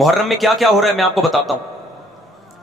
मुहर्रम में क्या क्या हो रहा है मैं आपको बताता हूँ।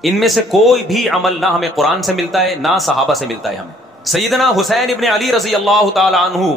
इनमें से कोई भी अमल ना हमें कुरान से मिलता है, ना सहाबा से मिलता है हमें। सईदना हुसैन इबन अली रज़ी अल्लाह तु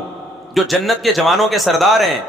जो जन्नत के जवानों के सरदार हैं,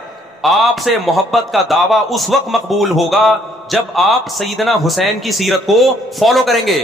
आपसे मोहब्बत का दावा उस वक्त मकबूल होगा जब आप सईदना हुसैन की सीरत को फॉलो करेंगे।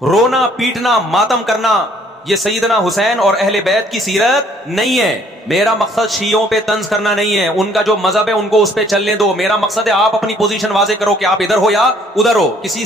रोना, पीटना, मातम करना ये सईदना हुसैन और अहले बैत की सीरत नहीं है। मेरा मकसद शीयों पे तंज करना नहीं है। उनका जो मज़हब है, उनको उस पर चलने दो। मेरा मकसद है, आप अपनी पोजीशन वाजे करो कि आप इधर हो या उधर हो। किसी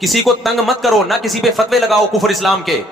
किसी को तंग मत करो, ना किसी पे फतवे लगाओ कुफर इस्लाम के।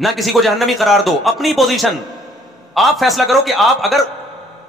ना किसी को जहन्नमी करार दो। अपनी पोजीशन आप फैसला करो कि आप अगर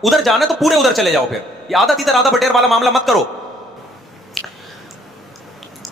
उधर जाना तो पूरे उधर चले जाओ फिर। आधा तीतर आधा बटेर वाला मामला मत करो।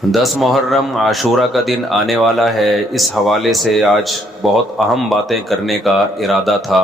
दस मुहर्रम आशूरा का दिन आने वाला है। इस हवाले से आज बहुत अहम बातें करने का इरादा था।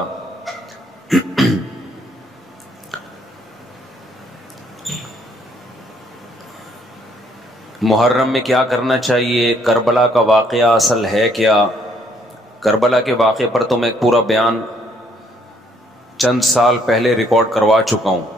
मुहर्रम में क्या करना चाहिए? करबला का वाक़ असल है क्या? करबला के वाक़े पर तो मैं पूरा बयान चंद साल पहले रिकॉर्ड करवा चुका हूँ।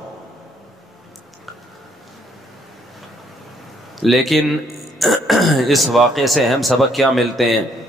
लेकिन इस वाक़े से अहम सबक क्या मिलते हैं?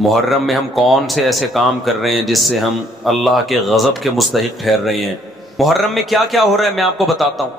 मुहर्रम में हम कौन से ऐसे काम कर रहे हैं जिससे हम अल्लाह के गज़ब के मुस्तक ठहर रहे हैं? मुहर्रम में क्या क्या हो रहा है मैं आपको बताता हूँ।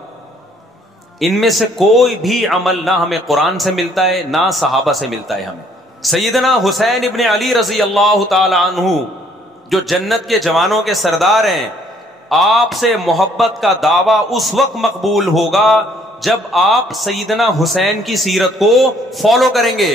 इनमें से कोई भी अमल ना हमें कुरान से मिलता है, ना सहाबा से मिलता है हमें। सईदना हुसैन इबन अली रज़ी अल्लाह तु जो जन्नत के जवानों के सरदार हैं, आपसे मोहब्बत का दावा उस वक्त मकबूल होगा जब आप सईदना हुसैन की सीरत को फॉलो करेंगे,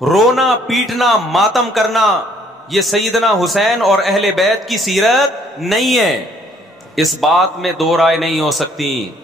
रोना पीटना मातम करना यह सईदना हुसैन और अहले बैत की सीरत नहीं है। इस बात में दो राय नहीं हो सकती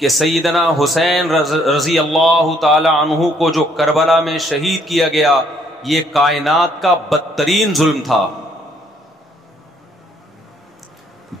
कि सईदना हुसैन रज़ी अल्लाह तहु को जो करबला में शहीद किया गया, ये कायनात का बदतरीन जुल्म था।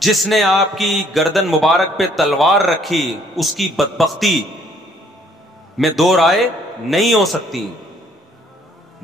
जिसने आपकी गर्दन मुबारक पे तलवार रखी, उसकी बदबख्ती में दो राय नहीं हो सकती।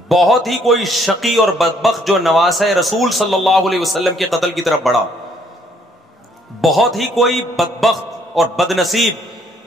बहुत ही कोई शकी और बदबख्त जो नवास रसूल सल्लल्लाहु अलैहि वसल्लम के कत्ल की तरफ़ बढ़ा। बहुत ही कोई बदबख्त और बदनसीब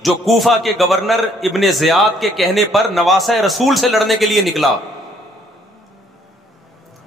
जो कूफा के गवर्नर इब्ने जियाद के कहने पर नवास रसूल से लड़ने के लिए निकला।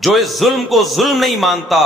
जो इस जुल्म को जुल्म नहीं मानता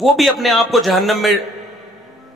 वो भी अपने आप को जहन्नम में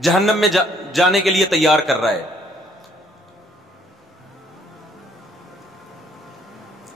जहन्नम में जा, जाने के लिए तैयार कर रहा है।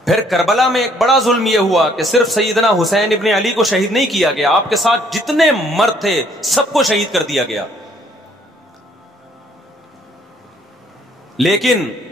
फिर करबला में एक बड़ा जुल्म यह हुआ कि सिर्फ़ सईदना हुसैन इब्ने अली को शहीद नहीं किया गया आपके साथ जितने मर्द थे सबको शहीद कर दिया गया। लेकिन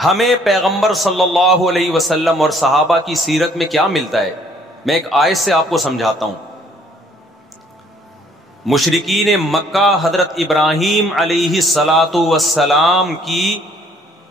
हमें पैगंबर सल्लल्लाहु अलैहि वसल्लम और सहाबा की सीरत में क्या मिलता है? मैं एक आयत से आपको समझाता हूँ। मुशरकिन मक्का हज़रत इब्राहिम सलाम की,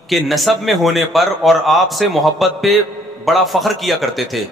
के नसब में होने पर और आपसे मोहब्बत पे बड़ा फख्र किया करते थे,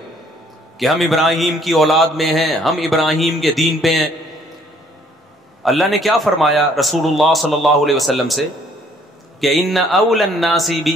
कि हम इब्राहिम की औलाद में हैं, हम इब्राहिम के दीन पे हैं। अल्लाह ने क्या फरमाया रसूलुल्लाह सल्लल्लाहु अलैहि वसल्लम से? कि इन अवलन्नासी भी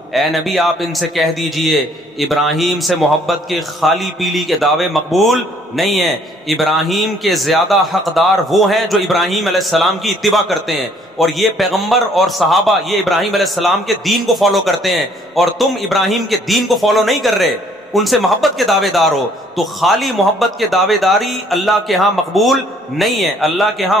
ए नबी, आप इनसे कह दीजिए, इब्राहिम से मोहब्बत के खाली पीली के दावे मकबूल नहीं है। इब्राहिम के ज़्यादा हकदार वो हैं जो इब्राहिम सलाम की इतवा करते हैं। और ये पैगंबर और सहाबा, ये इब्राहिम सलाम के दीन को फॉलो करते हैं। और तुम इब्राहिम के दीन को फॉलो नहीं कर रहे, उनसे मोहब्बत के दावेदार हो तो खाली मोहब्बत के दावेदारी अल्लाह के यहाँ मकबूल नहीं है। अल्लाह के यहाँ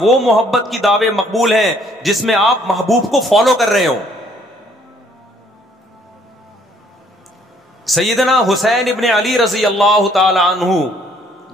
वो मोहब्बत की दावे मकबूल हैं जिसमें आप महबूब को फॉलो कर रहे हो। सईदना हुसैन इबन अली रज़ी अल्लाह तु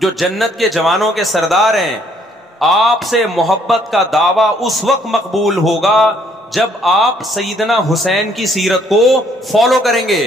जो जन्नत के जवानों के सरदार हैं, आपसे मोहब्बत का दावा उस वक्त मकबूल होगा जब आप सईदना हुसैन की सीरत को फॉलो करेंगे।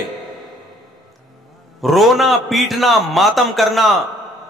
रोना, पीटना, मातम करना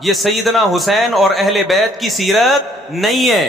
यह सईदना हुसैन और अहले बैत की सीरत नहीं है।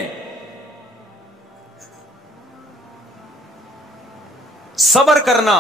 सबर करना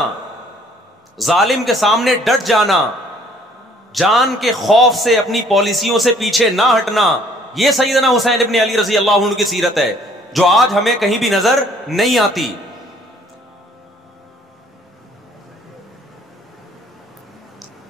जालिम के सामने डट जाना, जान के खौफ से अपनी पॉलिसियों से पीछे ना हटना यह सईदना हुसैन अपनी अली रज़ी अल्लाह की सीरत है, जो आज हमें कहीं भी नज़र नहीं आती।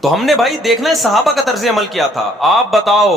तो हमने भाई, देखना है सहाबा का तर्ज अमल किया था। आप बताओ,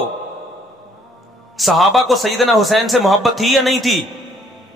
सहाबा को सईदना हुसैन से मोहब्बत थी या नहीं थी?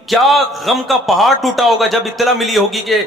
क्या गम का पहाड़ टूटा होगा जब इतला मिली होगी कि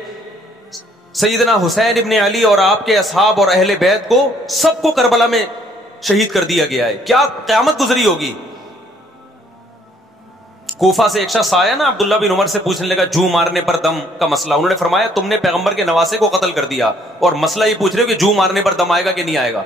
सईदना हुसैन इबन अली और आपके असहाब और अहले बैत को सबको करबला में शहीद कर दिया गया है। क्या क्यामत गुजरी होगी? कोफा से एक शख्स आया ना, अब्दुल्ला बिन उमर से पूछने लगा, जू मारने पर दम का मसला। उन्होंने फरमाया, तुमने पैगंबर के नवासे को कत्ल कर दिया और मसला ये पूछ रहे हो कि जू मारने पर दम आएगा कि नहीं आएगा?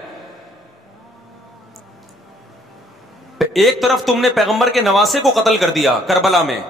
एक तरफ़ तुमने पैगंबर के नवासे को कत्ल कर दिया करबला में,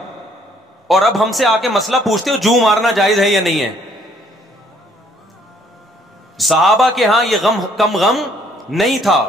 और अब हमसे आके मसला पूछते हो, जू मारना जायज़ है या नहीं है? साहबा के यहाँ यह गम, कम गम नहीं था।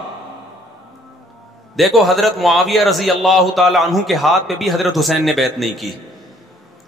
देखो, हज़रत मुआविया रज़ी अल्लाह तु के हाथ पे भी हज़रत हुसैन ने बैत नहीं की,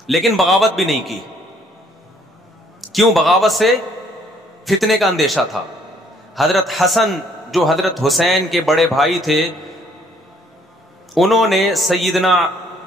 लेकिन बगावत भी नहीं की। क्यों? बगावत से फितने का अंदेशा था। हज़रत हसन, जो हज़रत हुसैन के बड़े भाई थे, उन्होंने सईदना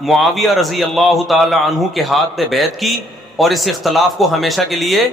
मुआविया रज़ी अल्लाह तु के हाथ पे बैत की और इस इख्तलाफ को हमेशा के लिए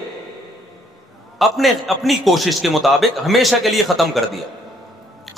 अपने, अपनी कोशिश के मुताबिक हमेशा के लिए खत्म कर दिया।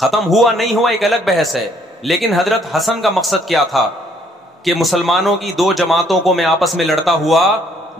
खत्म हुआ नहीं हुआ एक अलग बहस है, लेकिन हज़रत हसन का मकसद क्या था कि मुसलमानों की दो जमातों को मैं आपस में लड़ता हुआ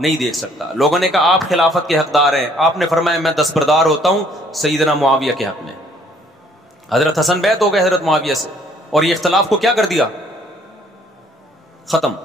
नहीं देख सकता। लोगों ने कहा, आप खिलाफत के हकदार हैं। आपने फरमाया, मैं दस्तबरदार होता हूँ, सईदना मुआविया के हक में। हज़रत हसन बैत हो गए हज़रत मुआविया से, और ये इख्तलाफ को क्या कर दिया? खत्म।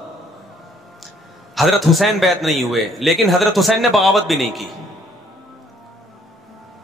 हज़रत हुसैन बैत नहीं हुए, लेकिन हज़रत हुसैन ने बगावत भी नहीं की।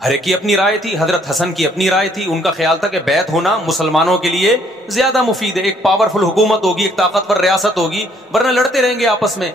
हर की अपनी राय थी, हज़रत हसन की अपनी राय थी। उनका ख्याल था कि बैत होना मुसलमानों के लिए ज़्यादा मुफीद है। एक पावरफुल हुकूमत होगी, एक ताकतवर रियासत होगी, वरना लड़ते रहेंगे आपस में।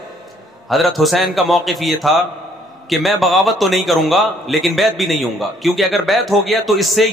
हज़रत हुसैन का मौकफ ये था कि मैं बगावत तो नहीं करूँगा, लेकिन बैत भी नहीं होऊँगा। क्योंकि अगर बैत हो गया तो इससे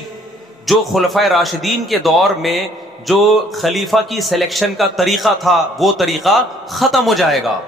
जो खुलफा राशिदीन के दौर में जो खलीफा की सिलेक्शन का तरीका था, वो तरीका खत्म हो जाएगा।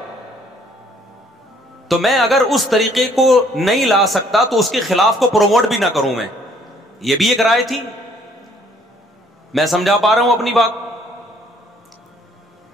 तो मैं अगर उस तरीके को नहीं ला सकता तो उसके खिलाफ को प्रमोट भी ना करूँ मैं। ये भी एक राय थी। मैं समझा पा रहा हूँ अपनी बात।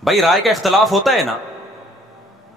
भाई, राय का इख्तलाफ होता है ना?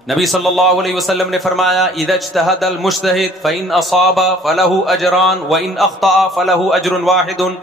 नबी सल्लल्लाहु अलैहि वसल्लम ने फरमाया इदल मुश्तहिद फ़ैन असाबा फलहू अजरान व इन अख्ता फलहू अजरुन वाहिदुन।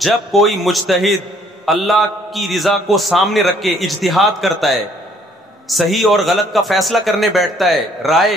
जब कोई मुश्तहिद अल्लाह की रिजा को सामने रख के इजतिहाद करता है सही और गलत का फैसला करने बैठता है, राय।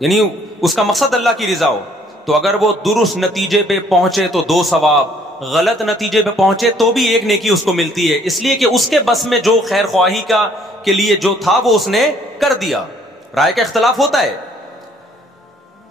यानी उसका मकसद अल्लाह की रिजा हो। तो अगर वो दुरुस्त नतीजे पे पहुँचे तो दो सवाब। गलत नतीजे पे पहुँचे तो भी एक नेकी उसको मिलती है। इसलिए कि उसके बस में जो खैर ख्वाही का के लिए जो था वो उसने कर दिया। राय का इख्तलाफ होता है।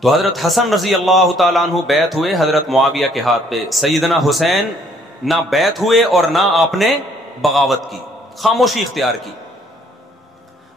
तो हज़रत हसन रज़ी अल्लाह तु बैत हुए हज़रत मुआविया के हाथ पे। सईदना हुसैन ना बैत हुए और ना आपने बगावत की। खामोशी इख्तियार की।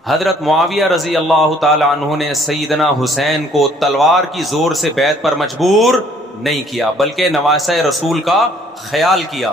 हज़रत मुआविया रज़ी अल्लाह तु ने सईदना हुसैन को तलवार की ज़ोर से बैत पर मजबूर नहीं किया, बल्कि नवास रसूल का ख्याल किया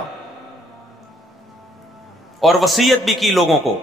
और वसीयत भी की लोगों को।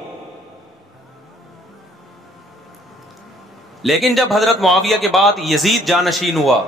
लेकिन जब हज़रत मुआविया के बाद यजीद जानशीन हुआ,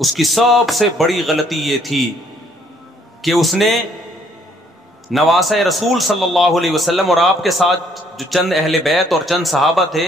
उसकी सबसे बड़ी गलती यह थी कि उसने नवास रसूल सल्लल्लाहु अलैहि वसल्लम और आपके साथ जो चंद अहले बैत और चंद सहाबा थे,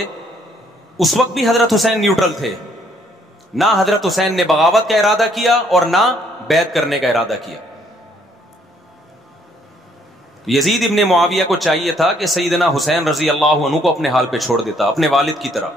उस वक्त भी हज़रत हुसैन न्यूट्रल थे। ना हज़रत हुसैन ने बगावत का इरादा किया और ना बैत करने का इरादा किया। यजीद इबन मुआविया को चाहिए था कि सईदना हुसैन रज़ी अल्लाह को अपने हाल पे छोड़ देता, अपने वालिद की तरह।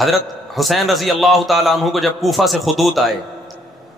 हज़रत हुसैन रज़ी अल्लाह तु को जब कूफा से खतूत आए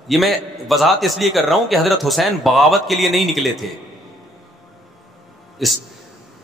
ये मैं वजाहत इसलिए कर रहा हूँ कि हज़रत हुसैन बगावत के लिए नहीं निकले थे। इस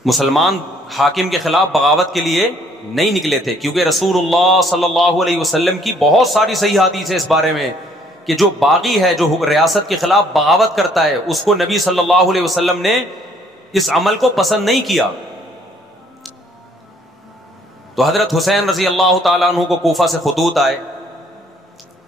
मुसलमान हाकिम के खिलाफ बगावत के लिए नहीं निकले थे, क्योंकि रसूलुल्लाह सल्लल्लाहु की बहुत सारी सही हादीस है इस बारे में कि जो बागी है, जो रियासत के खिलाफ बगावत करता है, उसको नबी सल्लल्लाहु अलैहि वसल्लम ने इस अमल को पसंद नहीं किया। तो हज़रत हुसैन रज़ी अल्लाह को कोफा से खतूत आए।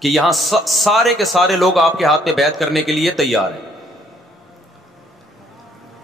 कि यहाँ सारे के सारे लोग आपके हाथ पे बैत करने के लिए तैयार हैं।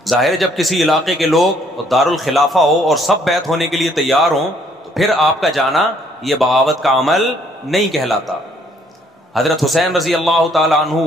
ज़ाहिर जब किसी इलाके के लोग दारुल खिलाफा हो और सब बैत होने के लिए तैयार हो तो फिर आपका जाना यह बगावत का अमल नहीं कहलाता। हज़रत हुसैन रज़ी अल्लाह तु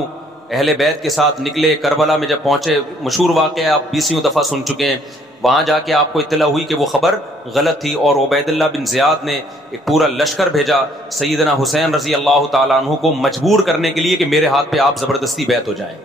अहले बैत के साथ निकले, करबला में जब पहुँचे, मशहूर वाक़ आप बीसियों दफ़ा सुन चुके हैं। वहाँ जाके आपको इतला हुई कि वो खबर गलत थी और उबैदुल्ला बिन जियाद ने एक पूरा लश्कर भेजा सईदना हुसैन रज़ी अल्लाह तु को मजबूर करने के लिए कि मेरे हाथ पे आप ज़बरदस्ती बैत हो जाएँ।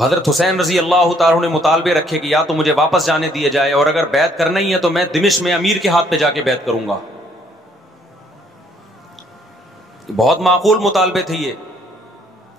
हज़रत हुसैन रज़ी अल्लाह तु ने मुतालबे रखे कि या तो मुझे वापस जाने दिया जाए और अगर बैत करना ही है तो मैं दिमिश में अमीर के हाथ पे जाके बैत करूँगा। बहुत माकूल मुतालबे थे ये।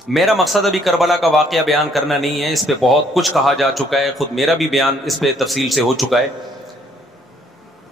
मेरा मकसद अभी करबला का वाक़ बयान करना नहीं है, इस पर बहुत कुछ कहा जा चुका है, खुद मेरा भी बयान इस पर तफसील से हो चुका है।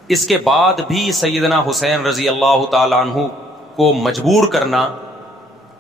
इसके बाद भी सैदना हुसैन रज़ी अल्लाह तु को मजबूर करना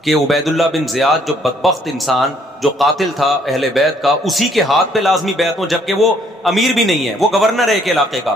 कि उबैदुल्ला बिन ज़ियाद जो बदबख्त इंसान, जो कातिल था अहल बैत का, उसी के हाथ पे लाजमी बैत हो, जबकि वो अमीर भी नहीं है, वो गवर्नर है एक इलाके का।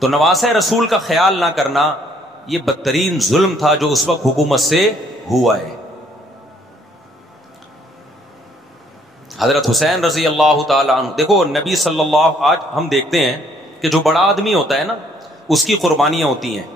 तो नवास रसूल का ख्याल ना करना, ये बदतरीन जुल्म था जो उस वक्त हुकूमत से हुआ है। हज़रत हुसैन रज़ी अल्लाह देखो, नबी सल्लल्लाहु, आज हम देखते हैं कि जो बड़ा आदमी होता है ना, उसकी कुर्बानियाँ होती हैं।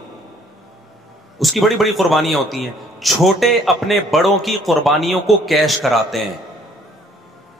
उसकी बड़ी बड़ी कुर्बानियाँ होती हैं। छोटे अपने बड़ों की कुर्बानियों को कैश कराते हैं।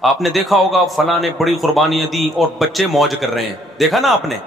आपने देखा होगा, फला ने बड़ी कुर्बानियाँ दी और बच्चे मौज कर रहे हैं। देखा ना आपने?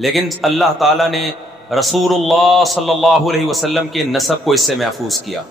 लेकिन अल्लाह ताला ने रसूलुल्लाह सल्लल्लाहु अलैहि के नसब को इससे महफूज किया।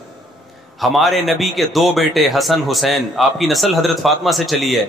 हमारे नबी के दो बेटे हसन हुसैन, आपकी नस्ल हज़रत फातिमा से चली है,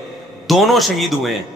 दोनों शहीद हुए हैं।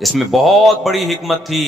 इसमें बहुत बड़ी हिकमत थी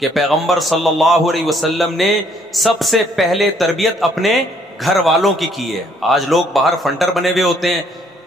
कि पैगंबर सल्लल्लाहु अलैहि वसल्लम ने सबसे पहले तरबियत अपने घर वालों की की है। आज लोग बाहर फंटर बने हुए होते हैं,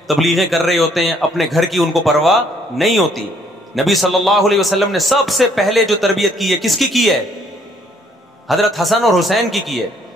तबलीगें कर रहे होते हैं, अपने घर की उनको परवाह नहीं होती। नबी सल्लल्लाहु अलैहि वसल्लम ने सबसे पहले जो तरबियत की है, किसकी की है? हज़रत हसन और हुसैन की की है।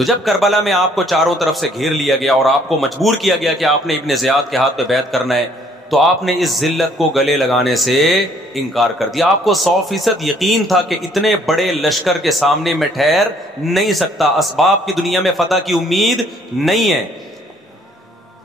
तो जब करबला में आपको चारों तरफ़ से घेर लिया गया और आपको मजबूर किया गया कि आपने इब्ने जियाद के हाथ पे बैत करना है तो आपने इस जिल्लत को गले लगाने से इनकार कर दिया। आपको सौ फ़ीसद यकीन था कि इतने बड़े लश्कर के सामने में ठहर नहीं सकता। असबाब की दुनिया में फतह की उम्मीद नहीं है।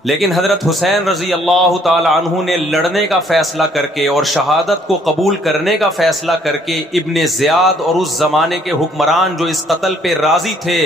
लेकिन हज़रत हुसैन रज़ी अल्लाह तु ने लड़ने का फैसला करके और शहादत को कबूल करने का फैसला करके इब्ने जियाद और उस जमाने के हुक्मरान जो इस कत्ल पे राज़ी थे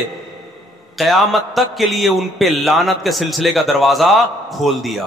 कयामत तक के लिए उन पे लानत के सिलसिले का दरवाज़ा खोल दिया।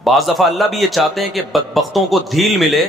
बाज दफ़ा अल्लाह भी ये चाहते हैं कि बदबख्तों को धील मिले,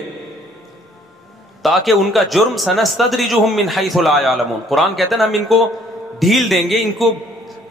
ताकि उनका जुर्म सनस्तरी जो हम मिनहाईसलामून कुरान कहते हैं हम इनको ढील देंगे, इनको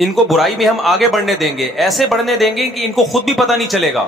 इनको बुराई में हम आगे बढ़ने देंगे, ऐसे बढ़ने देंगे कि इनको खुद भी पता नहीं चलेगा,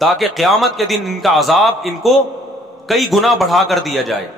ताकि क्यामत के दिन इनका अजाब इनको कई गुना बढ़ा कर दिया जाए।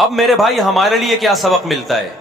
अब मेरे भाई, हमारे लिए क्या सबक मिलता है?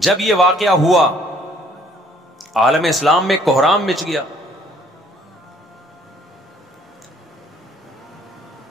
जब यह वाकया हुआ, आलम इस्लाम में कोहराम मिच गया।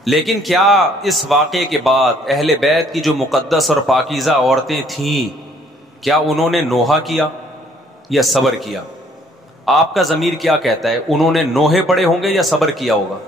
लेकिन क्या इस वाक़े के बाद अहल बैत की जो मुकद्दस और पाकिज़ा औरतें थीं, क्या उन्होंने नोहा किया या सबर किया? आपका ज़मीर क्या कहता है? उन्होंने नोहे पड़े होंगे या सबर किया होगा?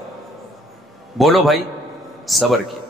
बोलो भाई, सबर किया।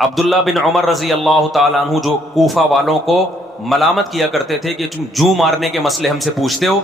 अब्दुल्ला बिन उमर रज़ी अल्लाह तु जो कोफा वालों को मलामत किया करते थे कि तुम जू मारने के मसले हमसे पूछते हो,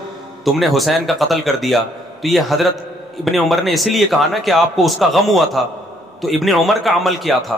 तुमने हुसैन का कत्ल कर दिया। तो ये हज़रत इबन उमर ने इसीलिए कहा ना कि आपको उसका गम हुआ था। तो इबन उमर का अमल क्या था?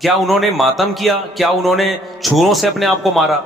क्या उन्होंने मातम किया? क्या उन्होंने छुरों से अपने आप को मारा?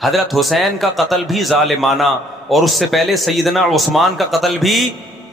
हज़रत हुसैन का कत्ल भी जालिमाना और उससे पहले सईदना उस्मान का कत्ल भी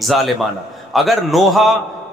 जालिमाना। अगर नोहा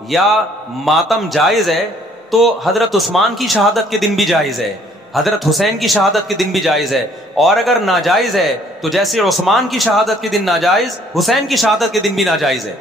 या मातम जायज़ है तो हज़रत उस्मान की शहादत के दिन भी जायज़ है, हज़रत हुसैन की शहादत के दिन भी जायज़ है, और अगर नाजायज है तो जैसे उस्मान की शहादत के दिन नाजायज, हुसैन की शहादत के दिन भी नाजायज है।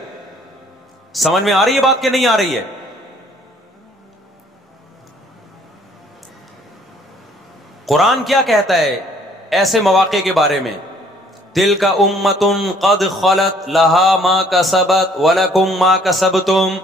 समझ में आ रही है बात कि नहीं आ रही है? कुरान क्या कहता है ऐसे मौके के बारे में? दिल का उम्मतुन कद खलत, लहा माँ का सबत वलकुम माँ का सब तुम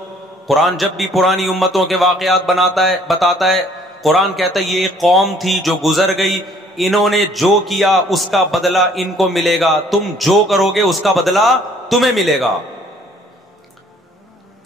कुरान जब भी पुरानी उम्मतों के वाकयात बनाता है, बताता है, कुरान कहता है, ये कौम थी जो गुजर गई, इन्होंने जो किया, उसका बदला इनको मिलेगा। तुम जो करोगे, उसका बदला तुम्हें मिलेगा।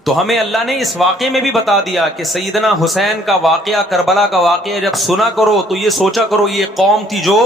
तो हमें अल्लाह ने इस वाक़े में भी बता दिया कि सईदना हुसैन का वाकया, करबला का वाकया जब सुना करो तो ये सोचा करो, ये कौम थी जो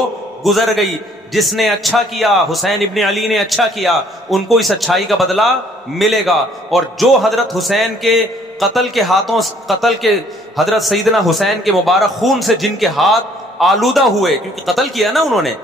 गुजर गई। जिसने अच्छा किया, हुसैन इब्ने अली ने अच्छा किया, उनको इस अच्छाई का बदला मिलेगा। और जो हज़रत हुसैन के कत्ल के हाथों कत्ल के हज़रत सईदना हुसैन के मुबारक खून से जिनके हाथ आलूदा हुए, क्योंकि कत्ल किया ना उन्होंने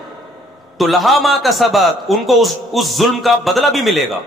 तो लहामा का सबक उनको उस उस जुल्म का बदला भी मिलेगा।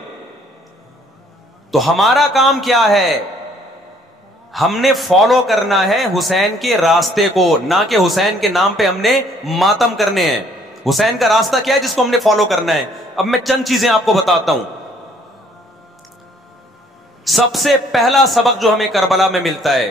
तो हमारा काम क्या है? हमने फॉलो करना है हुसैन के रास्ते को, ना कि हुसैन के नाम पे हमने मातम करने हैं। हुसैन का रास्ता क्या है जिसको हमने फॉलो करना है? अब मैं चंद चीज़ें आपको बताता हूँ। सबसे पहला सबक जो हमें करबला में मिलता है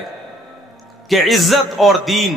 कि इज़्ज़त और दीन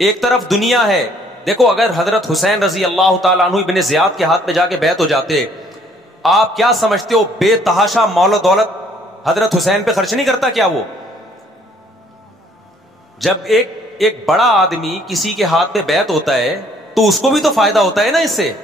एक तरफ़ दुनिया है। देखो, अगर हज़रत हुसैन रज़ी अल्लाह तबिन जियाद के हाथ में जाके बैत हो जाते, आप क्या समझते हो, बेतहाशा मौल दौलत हज़रत हुसैन पे खर्च नहीं करता क्या वो? जब एक एक बड़ा आदमी किसी के हाथ में बैत होता है तो उसको भी तो फ़ायदा होता है ना इससे।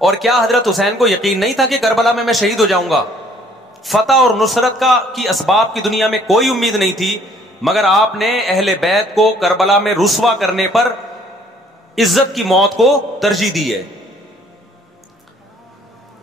और क्या हज़रत हुसैन को यकीन नहीं था कि करबला में मैं शहीद हो जाऊँगा? फतेह और नुसरत का की इसबाब की दुनिया में कोई उम्मीद नहीं थी, मगर आपने अहले बैत को करबला में रुसवा करने पर इज़्ज़त की मौत को तरजीह दी है।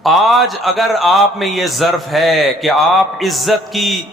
आज अगर आप में यह जर्फ है कि आप इज़्ज़त की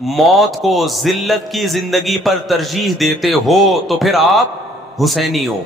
मौत को जिल्लत की ज़िंदगी पर तरजीह देते हो तो फिर आप हुसैनी हो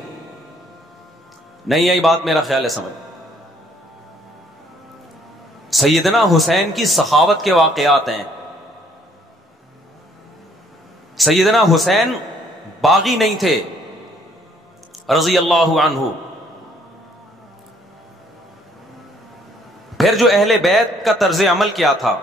नहीं आई बात मेरा ख्याल है, समझ। सैदना हुसैन की सखावत के वाकयात हैं। सैदना हुसैन बागी नहीं थे रज़ी अल्लाह अनहु। फिर जो अहले बैत का तर्ज अमल क्या था,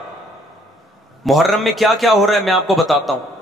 मुहर्रम में क्या क्या हो रहा है, मैं आपको बताता हूँ।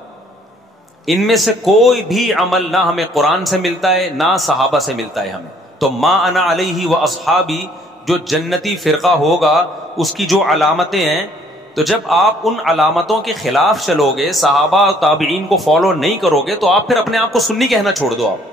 इनमें से कोई भी अमल ना हमें कुरान से मिलता है, ना सहाबा से मिलता है हमें। तो माँ अना अलही व असहाबी, जो जन्नती फिरका होगा, उसकी जो अलामतें हैं तो जब आप उन अलामतों के खिलाफ चलोगे, साहबा ताबीन को फॉलो नहीं करोगे तो आप फिर अपने आप को सुन्नी कहना छोड़ दो आप।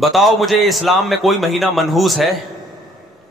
बताओ मुझे, इस्लाम में कोई महीना मनहूस है?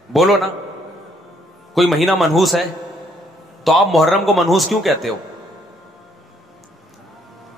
बोलो ना। कोई महीना मनहूस है? तो आप मुहर्रम को मनहूस क्यों कहते हो?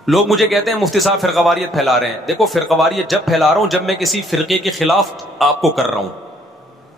लोग मुझे कहते हैं, मुफ्ती साहब फिरकवारियत फैला रहे हैं। देखो फिरकवारियत जब फैला रहा हूँ, जब मैं किसी फिरके के खिलाफ आपको कर रहा हूँ।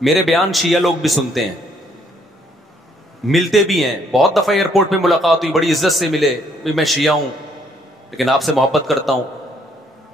मेरे बयान शिया लोग भी सुनते हैं। मिलते भी हैं। बहुत दफ़ा एयरपोर्ट पे मुलाकात हुई, बड़ी इज़्ज़त से मिले। भी मैं शिया हूँ, लेकिन आपसे मोहब्बत करता हूँ।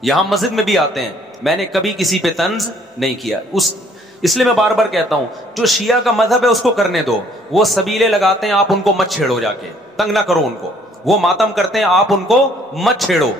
यहाँ मस्जिद में भी आते हैं। मैंने कभी किसी पे तंज नहीं किया। उस, इसलिए मैं बार बार कहता हूँ, जो शिया का मज़हब है, उसको करने दो। वो सबीले लगाते हैं, आप उनको मत छेड़ो जाके। तंग ना करो उनको। वो मातम करते हैं, आप उनको मत छेड़ो।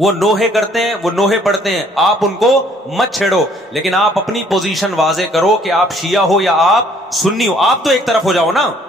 वो नोहे करते हैं, वो नोहे पढ़ते हैं, आप उनको मत छेड़ो। लेकिन आप अपनी पोजीशन वाजे करो कि आप शिया हो या आप सुन्नी हो। आप तो एक तरफ़ हो जाओ ना।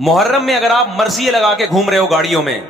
मुहर्रम में अगर आप मर्सिए लगा के घूम रहे हो गाड़ियों में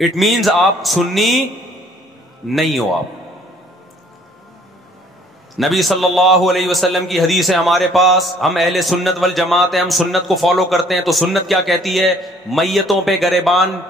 इट मींस आप सुन्नी नहीं हो आप। नबी सल्लल्लाहु अलैहि वसल्लम की हदीस है हमारे पास। हम अहले सुन्नत वल जमात हैं, हम सुन्नत को फॉलो करते हैं। तो सुन्नत क्या कहती है? मैयतों पे गरेबान,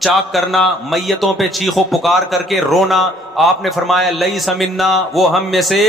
चाक करना, मैयतों पे चीखो पुकार करके रोना। आपने फरमाया लई समिन्ना वो हम में से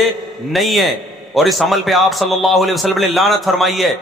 नहीं है। और इस अमल पे आप सल्लल्लाहु अलैहि वसल्लम ने लानत फरमाई है।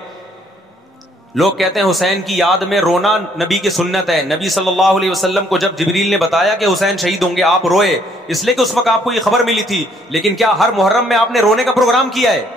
लोग कहते हैं हुसैन की याद में रोना नबी की सुन्नत है। नबी सल्लल्लाहु अलैहि वसल्लम को जब जबरील ने बताया कि हुसैन शहीद होंगे, आप रोए। इसलिए कि उस वक्त आपको ये खबर मिली थी। लेकिन क्या हर मुहर्रम में आपने रोने का प्रोग्राम किया है?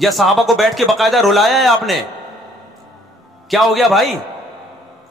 या साहबा को बैठ के बाकायदा रुलाया है आपने? क्या हो गया भाई?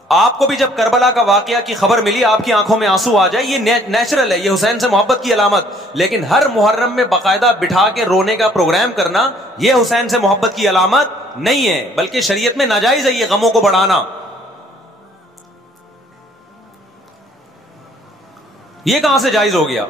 आपको भी जब करबला का वाकया की खबर मिली, आपकी आँखों में आँसू आ जाए, ये नेचुरल है, ये हुसैन से मोहब्बत की अलामत। लेकिन हर मुहर्रम में बाकायदा बिठा के रोने का प्रोग्राम करना यह हुसैन से मोहब्बत की अलामत नहीं है, बल्कि शरीयत में नाजायज है ये गमों को बढ़ाना। ये कहाँ से जायज़ हो गया?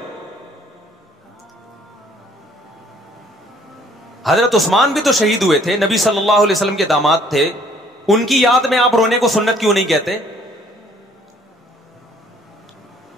हज़रत उस्मान भी तो शहीद हुए थे, नबी सल्लल्लाहु अलैहि वसल्लम के दामाद थे। उनकी याद में आप रोने को सुन्नत क्यों नहीं कहते?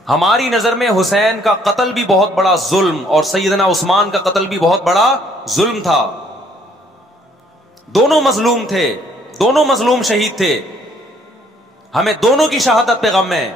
हमारी नज़र में हुसैन का कत्ल भी बहुत बड़ा जुल्म और सैदना उस्मान का कत्ल भी बहुत बड़ा जुल्म था। दोनों मजलूम थे, दोनों मजलूम शहीद थे। हमें दोनों की शहादत पे गम है,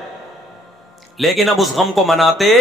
लेकिन अब उस गम को मनाते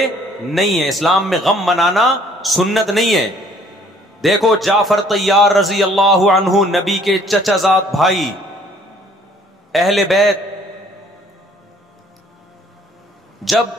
नहीं है। इस्लाम में गम मनाना सुन्नत नहीं है। देखो जाफ़र तैयार रज़ी अल्लाह नबी के चचाजाद भाई अहले बैत, जब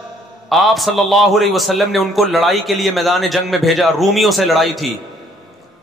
आप सल्लल्लाहु अलैहि वसल्लम ने उनको लड़ाई के लिए मैदान जंग में भेजा, रूमियों से लड़ाई थी,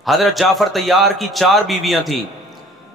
हज़रत जाफ़र तैयार की चार बीवियाँ थी,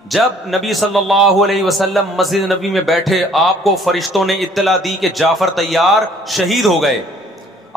जब नबी सल्लल्लाहु अलैहि वसल्लम मस्जिद नबी में बैठे, आपको फरिश्तों ने इत्तला दी कि जाफ़र तैयार शहीद हो गए।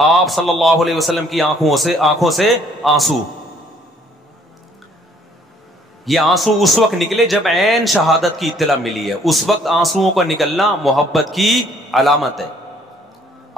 आप सल्लल्लाहु अलैहि वसल्लम की आँखों से आँखों से आँसू। ये आँसू उस वक्त निकले जब ऐन शहादत की इतला मिली है। उस वक्त आंसुओं का निकलना मोहब्बत की अलामत है।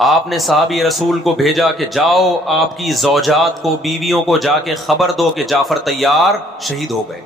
आपने साहबी रसूल को भेजा कि जाओ, आपकी जौजात को, बीवियों को जाके खबर दो कि जाफ़र तैयार शहीद हो गए।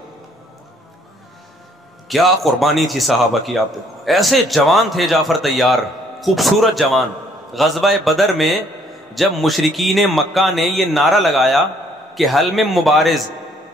क्या कुर्बानी थी साहबा की, आप देखो। ऐसे जवान थे जाफ़र तैयार, खूबसूरत जवान। गजबा बदर में जब मुशरकिन मक्का ने यह नारा लगाया कि हल में मुबारज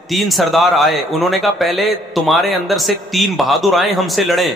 तीन सरदार आए। उन्होंने कहा, पहले तुम्हारे अंदर से तीन बहादुर आए, हमसे लड़े।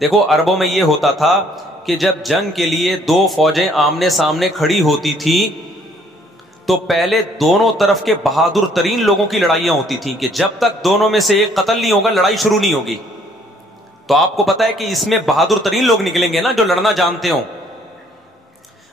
देखो, अरबों में यह होता था कि जब जंग के लिए दो फौजें आमने सामने खड़ी होती थी तो पहले दोनों तरफ़ के बहादुर तरीन लोगों की लड़ाइयाँ होती थी कि जब तक दोनों में से एक कत्ल नहीं होगा, लड़ाई शुरू नहीं होगी। तो आपको पता है कि इसमें बहादुर तरीन लोग निकलेंगे ना, जो लड़ना जानते हो।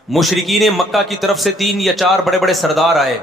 मुशरकिन मक्का की तरफ़ से तीन या चार बड़े बड़े सरदार आए।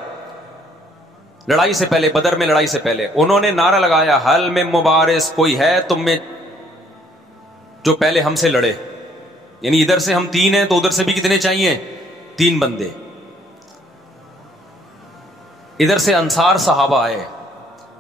लड़ाई से पहले, बदर में लड़ाई से पहले, उन्होंने नारा लगाया, हल में मुबारस कोई है तुम में जो पहले हमसे लड़े? यानी इधर से हम तीन हैं तो उधर से भी कितने चाहिए? तीन बंदे। इधर से अंसार साहबा आए।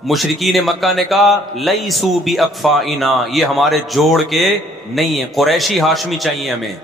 मुशरकी ने मक्का ने कहा लई सूबी अकफा इना ये हमारे जोड़ के नहीं है, कुरैशी हाशमी चाहिए हमें।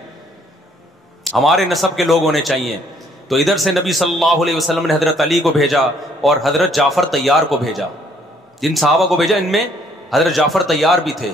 हमारे नसब के लोग होने चाहिए। तो इधर से नबी सल्लल्लाहु अलैहि वसल्लम ने हज़रत अली को भेजा और हज़रत जाफ़र तैयार को भेजा। जिन साहबा को भेजा, इनमें हज़रत जाफ़र तैयार भी थे।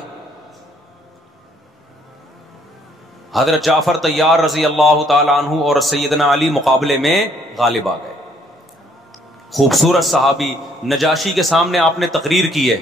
हज़रत जाफ़र तैयार रज़ी अल्लाह तु और सैदना अली मुकाबले में गालिब आ गए। खूबसूरत सहाबी, नजाशी के सामने आपने तकरीर की है।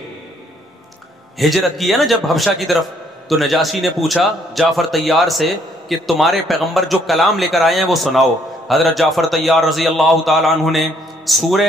हिजरत की है ना जब हबशा की तरफ़? तो नजाशी ने पूछा, जाफ़र तैयार से कि तुम्हारे पैगंबर जो कलाम लेकर आए हैं, वो सुनाओ। हज़रत जाफ़र तैयार रज़ी अल्लाह तु ने सूर्य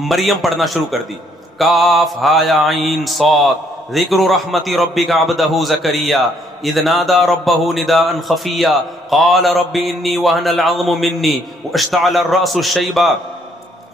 मरियम पढ़ना शुरू कर दी। काफ हायाइन सौत, ज़िक्र रहमती रब्बी का अबदहू जकरिया इदनादा रब्बहू निदान खफिया, काल रब्बी इन्नी वहन अलअज़्म मिन्नी वश्तअल अर्रअसु शैबा,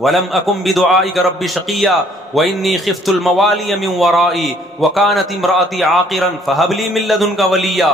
वलम अकुम बिदुआई का रब्बी शकिया, व इन्नी खिफ्तुल मवाली मिन वराई वकानत इमराती आकिरन फहबली मिल्लदुन का वलिया।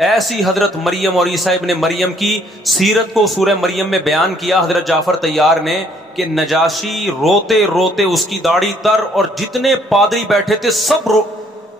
ऐसी हज़रत मरियम और ईसा इब्ने मरियम की सीरत को सूरह मरियम में बयान किया। हज़रत जाफ़र तैयार ने कि नजाशी रोते रोते उसकी दाढ़ी तर और जितने पादरी बैठे थे, सब रो,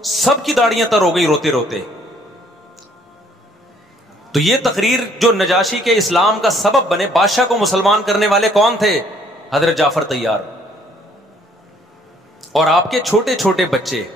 सबकी दाढ़ियाँ तर हो गई रोते रोते। तो ये तकरीर जो नजाशी के इस्लाम का सबब बने, बादशाह को मुसलमान करने वाले कौन थे? हज़रत जाफ़र तैयार। और आपके छोटे छोटे बच्चे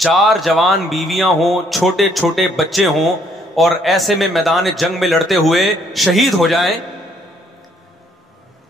चार जवान बीवियाँ हों छोटे छोटे बच्चे हों, और ऐसे में मैदान जंग में लड़ते हुए शहीद हो जाएँ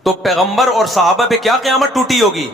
तो पैगंबर और साहबा पे क्या क्यामत टूटी होगी?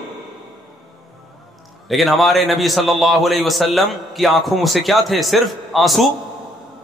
लेकिन हमारे नबी सल्लल्लाहु अलैहि वसल्लम की आँखों से क्या थे? सिर्फ़ आँसू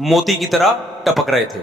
मोती की तरह टपक रहे थे।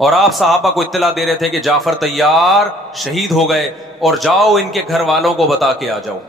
और आप साहबा को इतला दे रहे थे कि जाफ़र तैयार शहीद हो गए, और जाओ इनके घर वालों को बता के आ जाओ।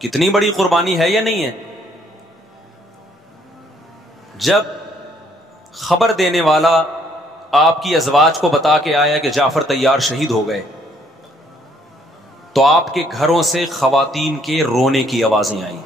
कितनी बड़ी कुर्बानी है या नहीं है? जब खबर देने वाला आपकी अजवाज को बता के आया कि जाफ़र तैयार शहीद हो गए तो आपके घरों से खातन के रोने की आवाज़ें आई।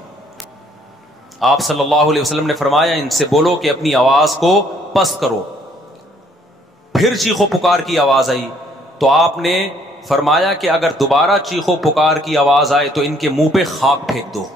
आप सल्लल्लाहु अलैहि वसल्लम ने फरमाया, इनसे बोलो कि अपनी आवाज़ को पस्त करो। फिर चीखो पुकार की आवाज़ आई तो आपने फरमाया कि अगर दोबारा चीखो पुकार की आवाज़ आए तो इनके मुँह पे खाक फेंक दो।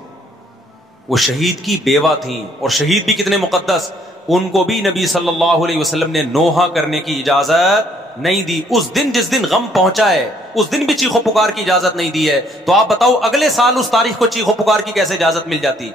वो शहीद की बेवा थी और शहीद भी कितने मुकद्दस। उनको भी नबी सल्लल्लाहु अलैहि वसल्लम ने नोहा करने की इजाज़त नहीं दी। उस दिन जिस दिन गम पहुँचा है, उस दिन भी चीखो पुकार की इजाज़त नहीं दी है। तो आप बताओ, अगले साल उस तारीख को चीखो पुकार की कैसे इजाज़त मिल जाती?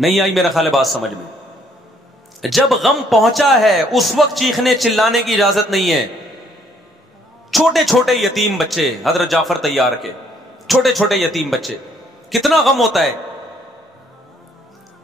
नहीं आई मेरा ख्याल बात समझ में। जब गम पहुँचा है, उस वक्त चीखने चिल्लाने की इजाज़त नहीं है। छोटे छोटे यतीम बच्चे, हज़रत जाफ़र तैयार के छोटे छोटे यतीम बच्चे, कितना गम होता है।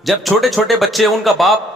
जब छोटे छोटे बच्चे उनका बाप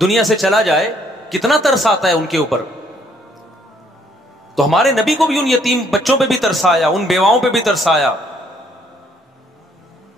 दुनिया से चला जाए, कितना तरस आता है उनके ऊपर। तो हमारे नबी को भी उन यतीम बच्चों पे भी तरसाया उन बेवाओं पे भी तरसाया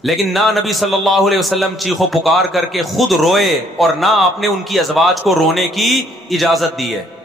लेकिन ना नबी सल्लल्लाहु अलैहि वसल्लम चीखो पुकार करके खुद रोए और ना आपने उनकी अजवाज को रोने की इजाज़त दी है।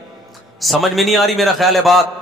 समझ में नहीं आ रही मेरा ख्याल है बात।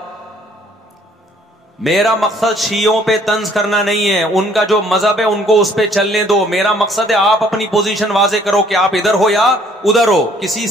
मेरा मकसद शीयों पे तंज करना नहीं है। उनका जो मज़हब है, उनको उस पर चलने दो। मेरा मकसद है, आप अपनी पोजीशन वाजे करो कि आप इधर हो या उधर हो। किसी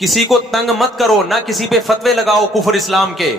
किसी को तंग मत करो, ना किसी पे फतवे लगाओ कुफर इस्लाम के।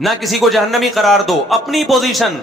ना किसी को जहन्नमी करार दो। अपनी पोजीशन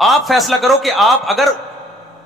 आप फैसला करो कि आप अगर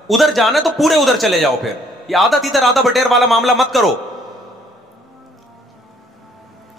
उधर जाना तो पूरे उधर चले जाओ फिर। आधा तीतर, आधा बटेर वाला मामला मत करो।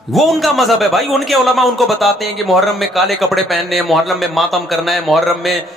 वो उनका मज़हब है भाई, उनके उलमा उनको बताते हैं कि मुहर्रम में काले कपड़े पहनने हैं, मुहर्रम में मातम करना है, मुहर्रम में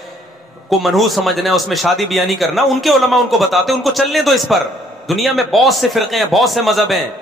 को मनहूस समझना है, उसमें शादी बियानी करना। उनके उलमा उनको बताते हैं, उनको चलने दो इस पर। दुनिया में बहुत से फिरके हैं, बहुत से मज़हब हैं।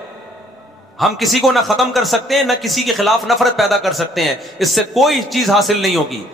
हम किसी को ना खत्म कर सकते हैं, ना किसी के खिलाफ नफरत पैदा कर सकते हैं। इससे कोई चीज़ हासिल नहीं होगी।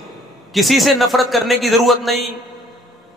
किसी से नफरत करने की ज़रूरत नहीं,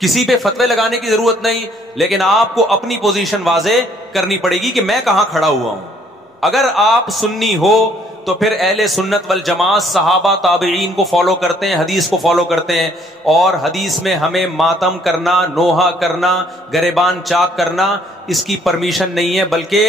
किसी पे फतवे लगाने की ज़रूरत नहीं, लेकिन आपको अपनी पोजीशन वाजे करनी पड़ेगी कि मैं कहाँ खड़ा हुआ हूँ। अगर आप सुन्नी हो तो फिर अहले सुन्नत वल जमात सहाबा ताबीन को फॉलो करते हैं, हदीस को फॉलो करते हैं। और हदीस में हमें मातम करना, नोहा करना, गरेबान चाक करना, इसकी परमिशन नहीं है, बल्कि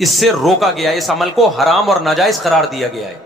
इससे रोका गया है। इस अमल को हराम और नाजायज करार दिया गया है।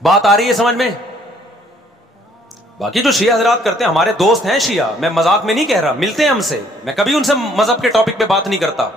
बात आ रही है समझ में? बाकी जो शिया हजरात करते हैं, हमारे दोस्त हैं शिया। मैं मज़ाक में नहीं कह रहा, मिलते हैं हमसे। मैं कभी उनसे मज़हब के टॉपिक पे बात नहीं करता।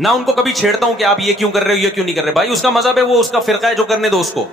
ना उनको कभी छेड़ता हूँ कि आप ये क्यों कर रहे हो, ये क्यों नहीं कर रहे? भाई, उसका मज़हब है, वो उसका फिरका है जो करने दो उसको।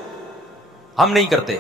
हम नहीं करते।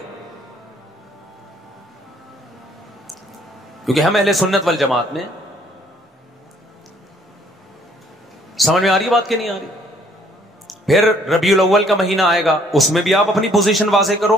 क्योंकि हम अहले सुन्नत वाल जमात में समझ में आ रही बात कि नहीं आ रही? फिर रबी अव्वल का महीना आएगा, उसमें भी आप अपनी पोजीशन वाजे करो।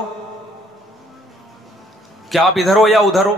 क्या आप इधर हो या उधर हो?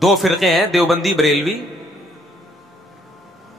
दो फिरके हैं, देवबंदी, बरेलवी।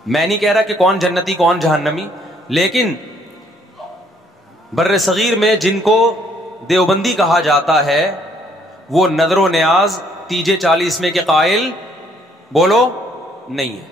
मैं नहीं कह रहा कि कौन जन्नती, कौन जहन्नमी, लेकिन बर्र सगीर में जिनको देवबंदी कहा जाता है, वो नज़र न्याज, तीजे चालीस में के कायल, बोलो, नहीं है।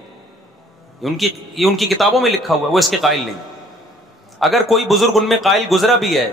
उनकी, ये उनकी किताबों में लिखा हुआ है, वो इसके कायल नहीं। अगर कोई बुज़ुर्ग उनमें कायल गुजरा भी है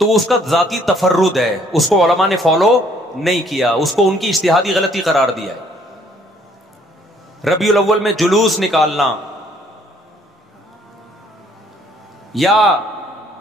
तो उसका जाती तफर्रुद है, उसको ने फॉलो नहीं किया, उसको उनकी इश्तिहादी गलती करार दिया है। रबी अव्वल में जुलूस निकालना। या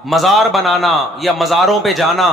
मज़ार बनाना, या मज़ारों पे जाना।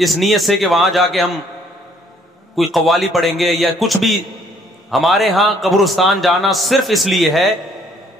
इस नीयत से कि वहाँ जाके हम कोई कवाली पढ़ेंगे या कुछ भी। हमारे यहाँ कब्रस्तान जाना सिर्फ़ इसलिए है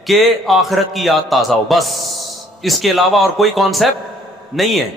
कि आखिरत की याद ताज़ा हो। बस। इसके अलावा और कोई कॉन्सेप्ट नहीं है।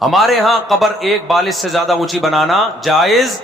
हमारे यहाँ कब्र एक बालिश से ज़्यादा ऊँची बनाना जायज़।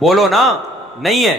बोलो ना। नहीं है।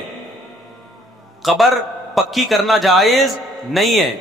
कबर पक्की करना जायज़ नहीं है।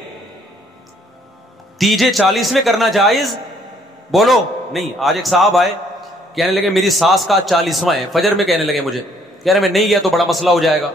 तीजे चालीस में करना जायज़ बोलो। नहीं, आज एक साहब आए, कहने लगे, मेरी सास का चालीसवा है। फजर में कहने लगे मुझे, कह रहे, मैं नहीं गया तो बड़ा मसला हो जाएगा।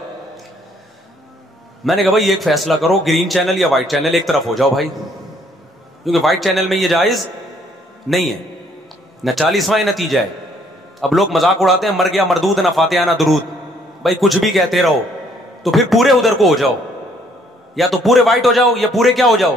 मैंने कहा, भाई, एक फैसला करो, ग्रीन चैनल या व्हाइट चैनल, एक तरफ़ हो जाओ भाई। क्योंकि व्हाइट चैनल में ये जायज़ नहीं है। न चालीसवा है, न है। अब लोग मज़ाक उड़ाते हैं, मर गया मरदूद, ना फातिहा, ना दरूद। भाई कुछ भी कहते रहो तो फिर पूरे उधर को हो जाओ। या तो पूरे व्हाइट हो जाओ, या पूरे क्या हो जाओ?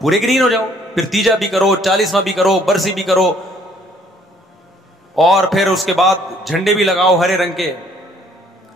पूरे ग्रीन हो जाओ। फिर तीजा भी करो, चालीसवा भी करो, बरसी भी करो। और फिर उसके बाद झंडे भी लगाओ हरे रंग के।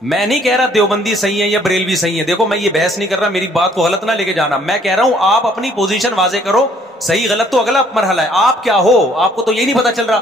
मैं नहीं कह रहा देवबंदी सही है या बरेलवी सही है। देखो, मैं ये बहस नहीं कर रहा, मेरी बात को गलत ना लेके जाना। मैं कह रहा हूँ, आप अपनी पोजीशन वाजे करो, सही गलत तो अगला मरहला है। आप क्या हो? आपको तो यही नहीं पता चल रहा।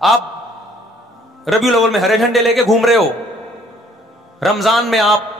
आप रबी अव्वल में हरे झंडे लेके घूम रहे हो। रमज़ान में आप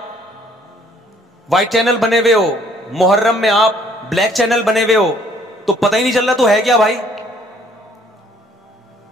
व्हाइट चैनल बने हुए हो, मुहर्रम में आप ब्लैक चैनल बने हुए हो तो पता ही नहीं चल रहा तो है क्या भाई?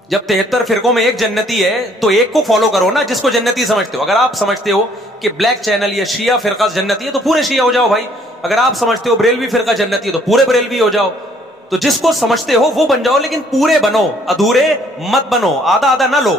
जब तिहत्तर फिरकों में एक जन्नती है तो एक को फॉलो करो ना, जिसको जन्नती समझते हो। अगर आप समझते हो कि ब्लैक चैनल या शिया फिरका जन्नती है तो पूरे शिया हो जाओ भाई। अगर आप समझते हो बरेलवी फिरका जन्नती है तो पूरे बरेलवी हो जाओ। तो जिसको समझते हो, वो बन जाओ, लेकिन पूरे बनो, अधूरे मत बनो आधा आधा ना लो।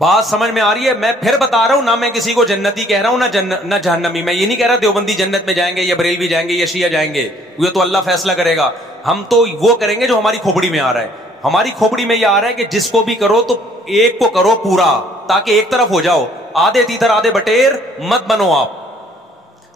बात समझ में आ रही है? मैं फिर बता रहा हूँ, ना मैं किसी को जन्नती कह रहा हूँ, ना जन्न, ना जहन्नमी। मैं ये नहीं कह रहा देवबंदी जन्नत में जाएँगे या बरेलवी जाएँगे या शिया जाएँगे। ये तो अल्लाह फैसला करेगा। हम तो वो करेंगे जो हमारी खोपड़ी में आ रहा है। हमारी खोपड़ी में ये आ रहा है कि जिसको भी करो तो एक को करो पूरा, ताकि एक तरफ़ हो जाओ। आधे तीतर, आधे बटेर, मत बनो आप।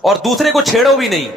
और दूसरे को छेड़ो भी नहीं।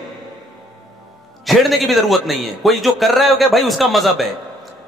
छेड़ने की भी ज़रूरत नहीं है। कोई जो कर रहा है वो क्या भाई, उसका मज़हब है।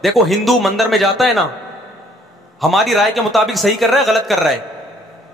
देखो, हिंदू मंदिर में जाता है ना हमारी राय के मुताबिक सही कर रहा है, गलत कर रहा है?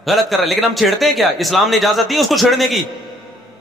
गलत कर रहा है। लेकिन हम छेड़ते हैं क्या? इस्लाम ने इजाज़त दी उसको छेड़ने की?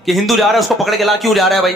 कि हिंदू जा रहा है, उसको पकड़ के ला क्यों जा रहा है भाई?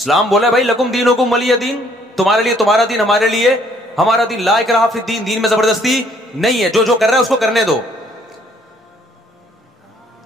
इस्लाम बोला है, भाई, लकुम दीन हुकुम वली दीन। तुम्हारे लिए, तुम्हारा दिन हमारे लिए। हमारा दिन लायक रहा फिर दीन दीन में ज़बरदस्ती नहीं है। जो जो कर रहा है, उसको करने दो।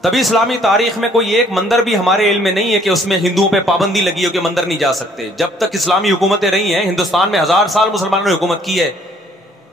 तभी इस्लामी तारीख में कोई एक मंदिर भी हमारे इल्म में नहीं है कि उसमें हिंदुओं पे पाबंदी लगी हो कि मंदिर नहीं जा सकते। जब तक इस्लामी हुकूमतें रही हैं, हिंदुस्तान में हज़ार साल मुसलमानों ने हुकूमत की है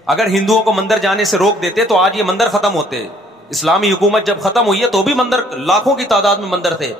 अगर हिंदुओं को मंदिर जाने से रोक देते तो आज ये मंदिर खत्म होते। इस्लामी हुकूमत जब खत्म हुई है तो भी मंदिर, लाखों की तादाद में मंदिर थे।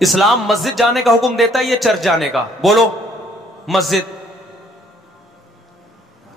इस्लाम मस्जिद जाने का हुक्म देता है ये चर्च जाने का? बोलो, मस्जिद।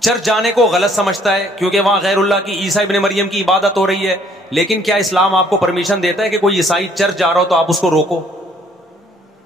चर्च जाने को गलत समझता है, क्योंकि वहाँ गैरुल्लाह की, ईसा इबन मरियम की इबादत हो रही है। लेकिन क्या इस्लाम आपको परमिशन देता है कि कोई ईसाई चर्च जा रहा हो तो आप उसको रोको?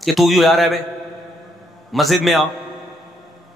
कि तू यू यार है मस्जिद में आ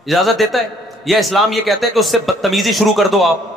इजाज़त देता है? या इस्लाम ये कहता है कि उससे बदतमीजी शुरू कर दो आप।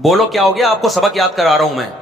बोलो, क्या हो गया? आपको सबक याद करा रहा हूँ मैं।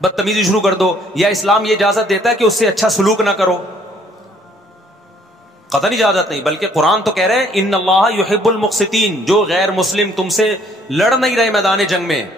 बदतमीजी शुरू कर दो। या इस्लाम ये इजाज़त देता है कि उससे अच्छा सलूक ना करो? कतन इजाज़त नहीं, बल्कि कुरान तो कह रहे हैं इन अल्लाह युहिब्बुल मुक्सितीन जो गैर मुस्लिम तुमसे लड़ नहीं रहे मैदान जंग में,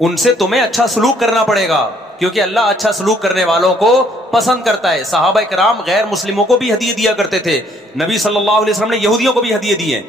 उनसे तुम्हें अच्छा सलूक करना पड़ेगा। क्योंकि अल्लाह अच्छा सलूक करने वालों को पसंद करता है। साहब कराम गैर मुस्लिमों को भी हदिये दिया करते थे। नबी सल्लल्लाहु अलैहि वसल्लम ने यहूदियों को भी हदिये दिए।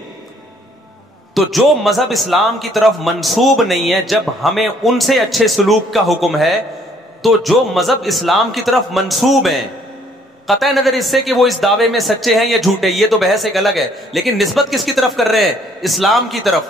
तो जो मज़हब इस्लाम की तरफ़ मंसूब नहीं है, जब हमें उनसे अच्छे सलूक का हुक्म है तो जो मज़हब इस्लाम की तरफ़ मंसूब है कत नज़र इससे कि वो इस दावे में सच्चे हैं या झूठे, ये तो बहस एक अलग है। लेकिन निस्बत किसकी तरफ़ कर रहे हैं? इस्लाम की तरफ़।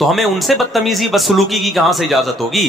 तो हमें उनसे बदतमीजी, बदसलूकी की कहाँ से इजाज़त होगी?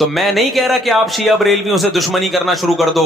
तो मैं नहीं कह रहा कि आप शिया बरेलवियों से दुश्मनी करना शुरू कर दो,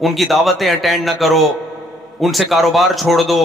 उनकी दावतें अटेंड ना करो, उनसे कारोबार छोड़ दो,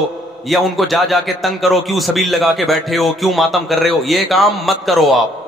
या उनको जा जाके तंग करो, क्यों सबील लगा के बैठे हो, क्यों मातम कर रहे हो, ये काम मत करो आप।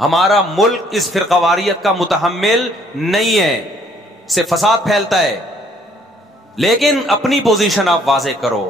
हमारा मुल्क इस फिरकवारियत का मुतहमिल नहीं है से फसाद फैलता है। लेकिन अपनी पोजीशन आप वाजे करो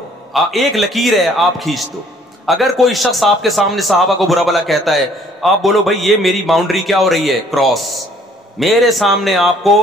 एक लकीर है, आप खींच दो। अगर कोई शख्स आपके सामने साहबा को बुरा भला कहता है, आप बोलो, भाई, ये मेरी बाउंड्री क्या हो रही है? क्रॉस। मेरे सामने आपको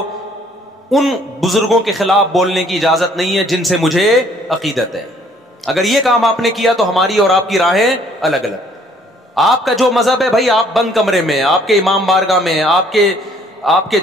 उन बुज़ुर्गों के खिलाफ बोलने की इजाज़त नहीं है जिनसे मुझे अकीदत है। अगर ये काम आपने किया तो हमारी और आपकी राहें अलग अलग आपका जो मज़हब है, भाई, आप बंद कमरे में आपके इमाम बारगाह में आपके आपके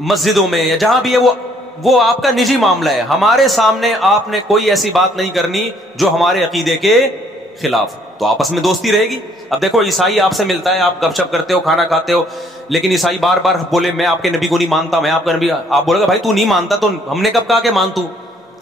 मस्जिदों में या जहाँ भी है, वो वो आपका निजी मामला है। हमारे सामने आपने कोई ऐसी बात नहीं करनी जो हमारे अकीदे के खिलाफ। तो आपस में दोस्ती रहेगी। अब देखो, ईसाई आपसे मिलता है, आप गपशप करते हो, खाना खाते हो, लेकिन ईसाई बार बार बोले, मैं आपके नबी को नहीं मानता, मैं आपका नबी आप बोलेगा, भाई, तू नहीं मानता तो हमने कब कहा कि मान तू?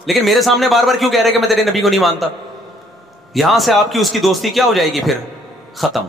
लेकिन मेरे सामने बार बार क्यों कह रहे कि मैं तेरे नबी को नहीं मानता? यहाँ से आपकी उसकी दोस्ती क्या हो जाएगी फिर? खत्म।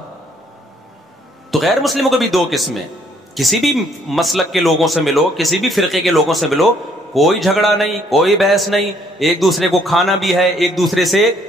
तो गैर मुस्लिमों को भी दो किस्में। किसी भी मसलक के लोगों से मिलो, किसी भी फिरके के लोगों से मिलो, कोई झगड़ा नहीं, कोई बहस नहीं, एक दूसरे को खाना भी है, एक दूसरे से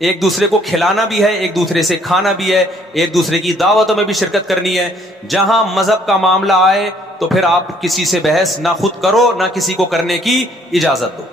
एक दूसरे को खिलाना भी है, एक दूसरे से खाना भी है, एक दूसरे की दावतों में भी शिरकत करनी है। जहाँ मज़हब का मामला आए तो फिर आप किसी से बहस ना खुद करो, ना किसी को करने की इजाज़त दो।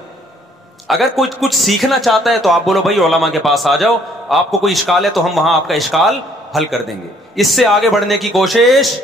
अगर कोई कुछ सीखना चाहता है तो आप बोलो, भाई ओलामा के पास आ जाओ। आपको कोई इश्काल है तो हम वहाँ आपका इश्काल हल कर देंगे। इससे आगे बढ़ने की कोशिश,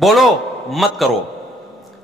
बोलो, मत करो।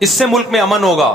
इससे मुल्क में अमन होगा।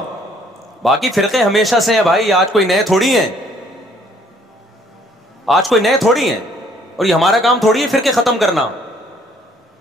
बाकी फिरके हमेशा से हैं, भाई, आज कोई नए थोड़ी हैं। आज कोई नए थोड़ी हैं, और ये हमारा काम थोड़ी है फिरके खत्म करना।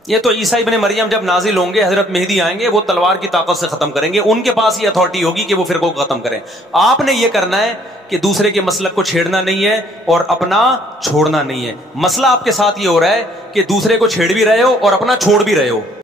ये तो ईसा इबन मरियम जब नाजिल होंगे, हज़रत मेहदी आएँगे, वो तलवार की ताकत से खत्म करेंगे। उनके पास ये अथॉरिटी होगी कि वो फिर को खत्म करें। आपने ये करना है कि दूसरे के मसलक को छेड़ना नहीं है, और अपना छोड़ना नहीं है। मसला आपके साथ ये हो रहा है कि दूसरे को छेड़ भी रहे हो, और अपना छोड़ भी रहे हो।